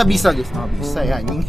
tak bisa guys oh bisa ya anjing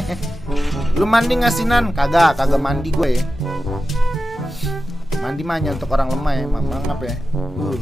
lu mandi nggak sih nan kagak kagak mandi gue ya mandi mah untuk orang lemah ya mamang apa ya uh.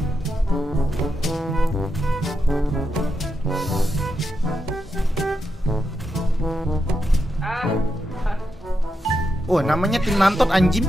Oh, namanya tim nantot anjing.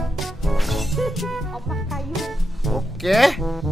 Oke. Kita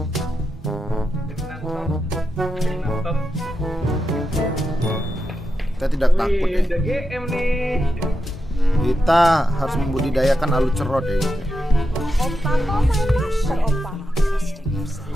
tidak takut ya. Udah GM nih. Kita harus membudidayakan alu cerot ya gitu. Opa kok main master opa.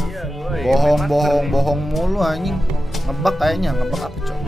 Iya, boy. Bohong, bohong, bohong mulu anjing. Ngebak kayaknya, ngebak apa cok?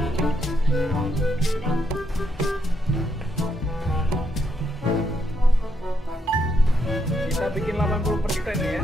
Kita bikin 80% ya.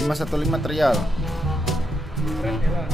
515 trial. Keren ya lah.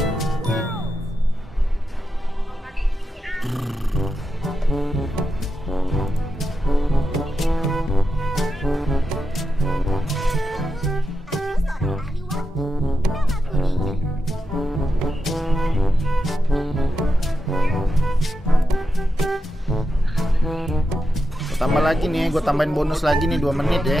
Tambah lagi nih, gue tambahin bonus lagi nih 2 menit ya.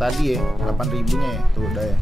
Tadi ya, 8 ribunya ya. Tuh udah ya.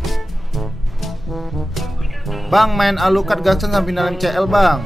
Bang main Alucard Gaxen sampai dalam CL bang.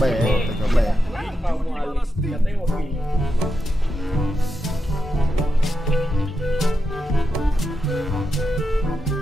Coba ya, kita coba ya.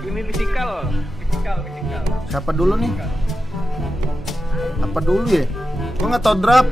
Ini fisikal, fisikal, fisikal. Siapa dulu nih? Apa dulu ya? Gue nggak tau drop.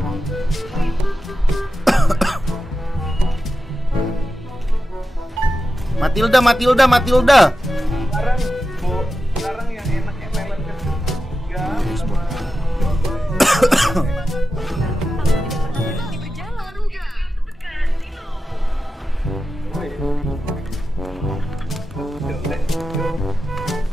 Matilda, Matilda, Matilda.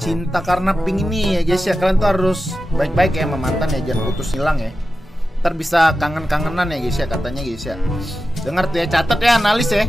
Cinta karena ping ini ya guys ya kalian tuh harus baik-baik ya sama mantan ya jangan putus hilang ya. Ntar bisa kangen-kangenan ya guys ya katanya guys ya. Dengar tuh ya catat ya analis ya.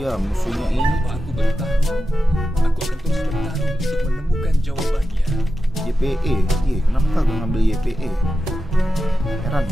Ya musuhnya ini Aku bertarung, aku akan terus bertarung untuk menemukan jawabannya. YPE. Iya, kenapa gue ngambil YPE? Heran.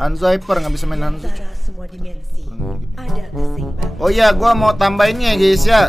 Hanzo Hyper nggak bisa main Hanzo. Antara semua dimensi ada keseimbangan. Oh iya, gua mau tambahinnya ya guys ya.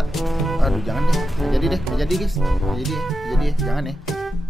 Aduh, jangan deh. Jadi deh, jadi guys. Jadi jadi. Jangan ya.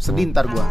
Sedih ntar gua.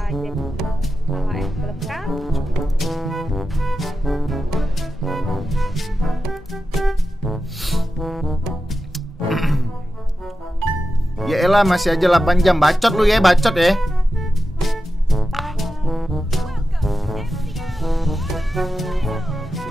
Ya elah masih aja 8 jam. Bacot lu ya, bacot ya.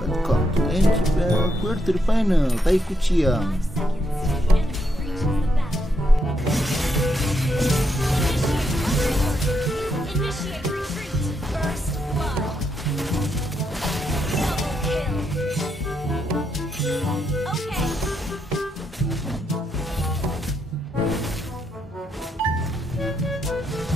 Welcome to NCPL Quarter Final Tai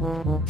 Mm-hmm.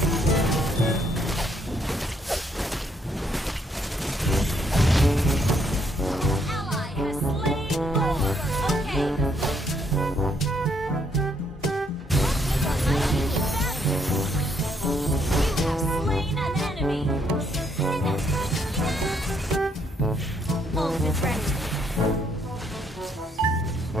You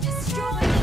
destroyed the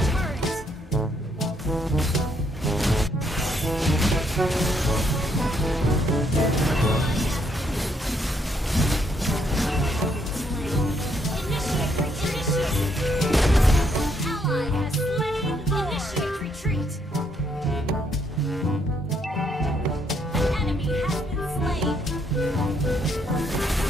turret!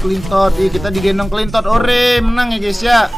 Ayo Clintot, Ih, kita digendong Clintot. Ore, menang ya guys ya.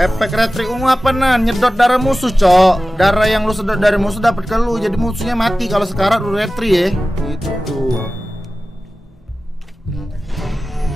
Efek retri ungu apa nah? Nyedot darah musuh, cok. Darah yang lu sedot dari musuh dapat ke lu, jadi musuhnya mati kalau sekarang lu retri ya. Gitu.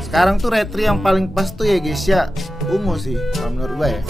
Sekarang tuh retri yang paling pas tuh ya guys ya. Ungu sih, kalau menurut gue ya.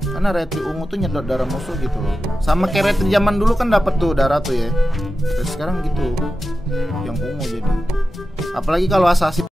Karena retri ungu tuh nyedot darah musuh gitu loh. Sama kayak retri zaman dulu kan dapat tuh darah tuh ya. Terus sekarang gitu. Yang ungu jadi. Apalagi kalau assassin